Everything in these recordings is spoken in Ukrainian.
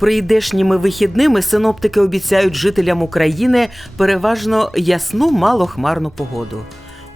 Прийдешніми вихідними синоптики обіцяють жителям України переважно ясну малохмарну погоду.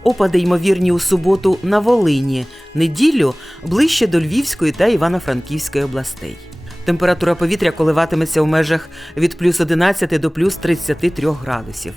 Опади ймовірні у суботу на Волині, неділю ближче до Львівської та Івано-Франківської областей. Температура повітря коливатиметься у межах від плюс 11 до плюс 33 градусів.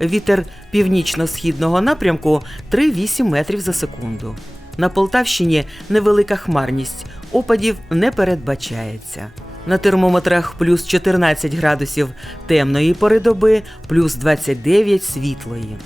Вітер північно-східного напрямку 3-8 метрів за секунду. На Полтавщині невелика хмарність, опадів не передбачається. На термометрах плюс 14 градусів темної пори доби, плюс 29 світлої.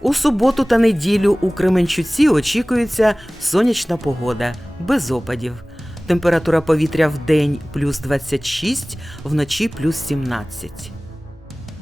У суботу та неділю у Кременчуці очікується сонячна погода, без опадів. Температура повітря в день плюс 26, вночі плюс 17.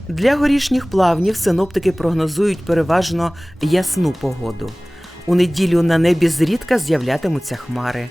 Для горішніх плавнів синоптики прогнозують переважно ясну погоду. У неділю на небі зрідка з'являтимуться хмари.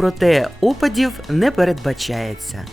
Проте опадів не передбачається.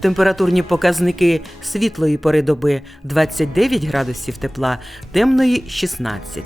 Температурні показники світлої пори доби 29 градусів тепла, темної 16.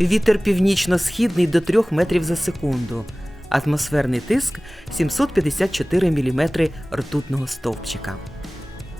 Вітер північно-східний до 3 метрів за секунду. Атмосферний тиск 754 мм ртутного стовпчика.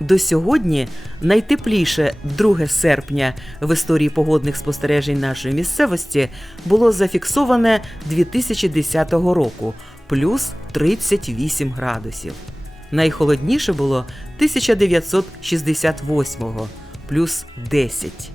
До сьогодні найтепліше 2 серпня в історії погодних спостережень нашої місцевості було зафіксоване 2010 року плюс 38 градусів. Найхолодніше було 1968 плюс 10.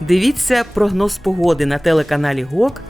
Дивіться прогноз погоди на телеканалі ГОК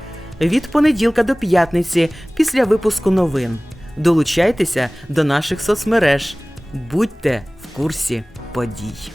від понеділка до п'ятниці після випуску новин. Долучайтеся до наших соцмереж. Будьте курсі подій.